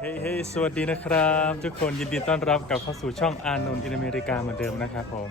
เฮ้ยเฮ้ยสวัสดีนะครับ ทุกคนยินดีต้อนรับกลับเข้าสู่ช่องอานนท์อินอเมริกาเหมือนเดิมนะครับผม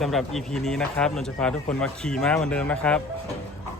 สำหรับ EP นี้นะครับนนท์จะพาทุกคนมาขี่ม้าเหมือนเดิมนะครับ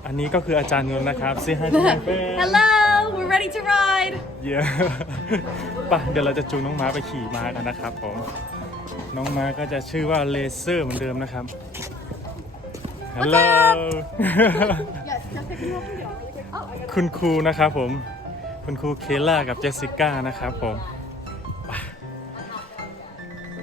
อันนี้ก็คืออาจารย์นนท์นะครับซีฮันจีเป้น Hello, we're ready to ride. เย้ปะเดี๋ยวเราจะจูงน้องม้าไปขี่ม้ากันนะครับผมน้องม้าก็จะชื่อว่าเลเซอร์เหมือนเดิมนะครับฮัลโหล Yes, just picking you up and down really quick. Oh, I got คุณครูนะครับผม คุณครูเคล่ากับเจสสิก้านะครับผมไป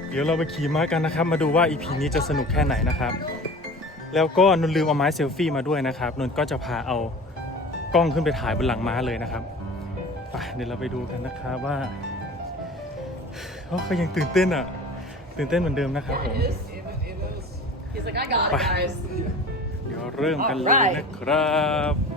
เดี๋ยวเราไปขี่ม้ากันนะครับ มาดูว่าอีพีนี้จะสนุกแค่ไหนนะครับ แล้วก็นนลืมเอาไม้เซลฟี่มาด้วยนะครับนนก็จะพาเอากล้องขึ้นไปถ่ายบนหลังม้าเลยนะครับไปเดี๋ยวเราไปดูกันนะครับว่าโอ้เขายังตื่นเต้นอะ ตื่นเต้นเหมือนเดิมนะครับผม He's like, I got it, Bye. guys. เดี๋ยวเริ่มกันเลยนะครับ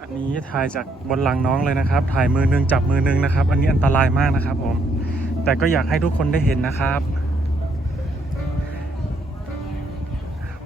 อันนี้ถ่ายจากบนหลังน้องเลยนะครับ ถ่ายมือหนึงจับมือหนึงนะครับ อันนี้อันตรายมากนะครับผม แต่ก็อยากให้ทุกคนได้เห็นนะครับ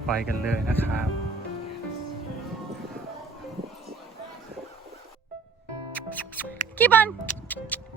ไปกันเลยนะครับ Keep on.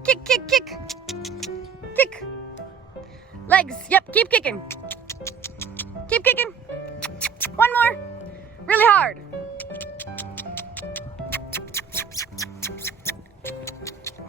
Kick, kick, kick. Kick. Legs. Yep, keep kicking. Keep kicking. One more. Really hard.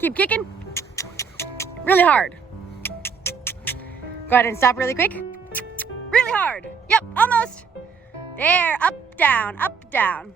Keep kicking. Really hard. Go ahead and stop really quick. Really hard. Yep, almost. There, up, down, up, down.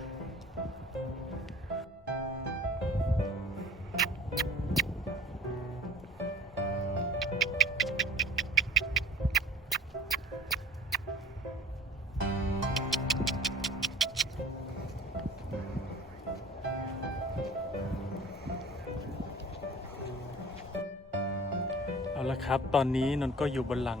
เอาละครับ ตอนนี้นนท์ก็อยู่บนหลัง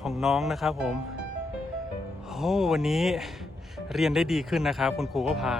ของน้องนะครับผมโอ้วันนี้เรียนได้ดีขึ้นนะครับ คุณครูก็พา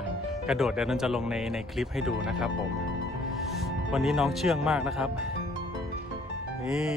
กระโดดเดี๋ยวนนท์จะลงในในคลิปให้ดูนะครับผม วันนี้น้องเชื่องมากนะครับ นี่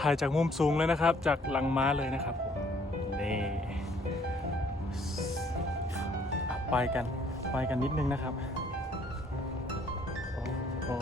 ถ่ายจากมุมสูงเลยนะครับ จากหลังม้าเลยนะครับผมนี่ไปกันไปกันนิดนึงนะครับโอ้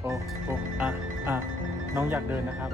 โอ้โอ้อะอะ น้องอยากเดินนะครับ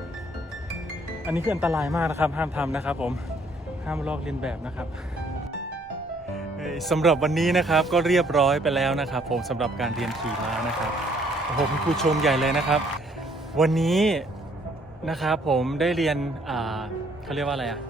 อันนี้คืออันตรายมากนะครับ ห้ามทำนะครับ ผมห้ามลอกเลียนแบบนะครับเอ้ยสำหรับวันนี้นะครับก็เรียบร้อยไปแล้วนะครับ ผมสำหรับการเรียนขี่ม้านะครับโอ้โหคุณครูชมใหญ่เลยนะครับ วันนี้นะครับผมได้เรียนอ่าเขาเรียกว่าอะไรอะ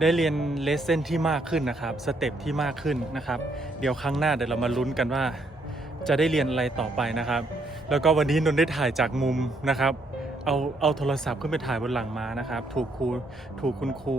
ได้เรียนเลสเซ่นที่มากขึ้นนะครับสเต็ปที่มากขึ้นนะครับ เดี๋ยวครั้งหน้าเดี๋ยวเรามาลุ้นกันว่า จะได้เรียนอะไรต่อไปนะครับ แล้วก็วันนี้นนได้ถ่ายจากมุมนะครับ เอาเอาโทรศัพท์ขึ้นไปถ่ายบนหลังม้านะครับ ถูกครูถูกคุณครู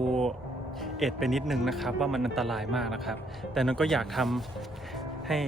เอ็ดไปนิดนึงนะครับ ว่ามันอันตรายมากนะครับ แต่นนท์ก็อยากทำให้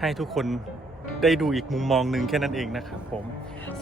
ให้ทุกคนได้ดูอีกมุมมองหนึ่งแค่นั้นเองนะครับ ผม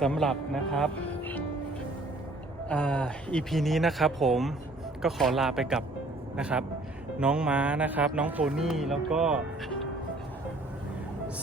สำหรับนะครับอ่า EP นี้นะครับผมก็ขอลาไปกับนะครับ น้องม้านะครับ น้องโพนี่แล้วก็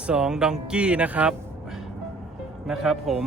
สองดองกี้นะครับนะครับผม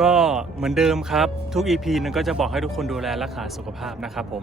ก็เหมือนเดิมครับ ทุก EP นึงก็จะบอกให้ทุกคนดูแลรักษาสุขภาพนะครับผม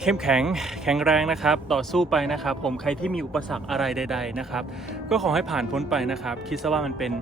เข้มแข็งแข็งแรงนะครับ ต่อสู้ไปนะครับ ผมใครที่มีอุปสรรคอะไรใด ๆนะครับ ก็ขอให้ผ่านพ้นไปนะครับ คิดซะว่ามันเป็น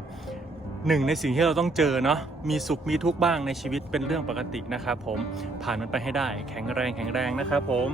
หนึ่งในสิ่งที่เราต้องเจอเนาะมีสุขมีทุกข์บ้างในชีวิตเป็นเรื่องปกตินะครับ ผมผ่านมันไปให้ได้ แข็งแรงแข็งแรงนะครับ ผม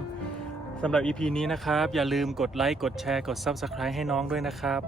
สำหรับ EP นี้นะครับ อย่าลืมกดไลค์กดแชร์กด Subscribe ให้น้องด้วยนะครับ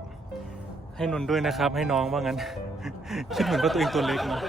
ให้นนด้วยนะครับ ให้น้องว่างั้น คิดเหมือนว่าตัวเองตัวเล็กนะ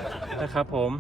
นะครับผม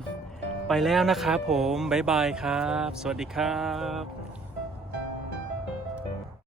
ไปแล้วนะครับผม บ๊ายบายครับ สวัสดีครับ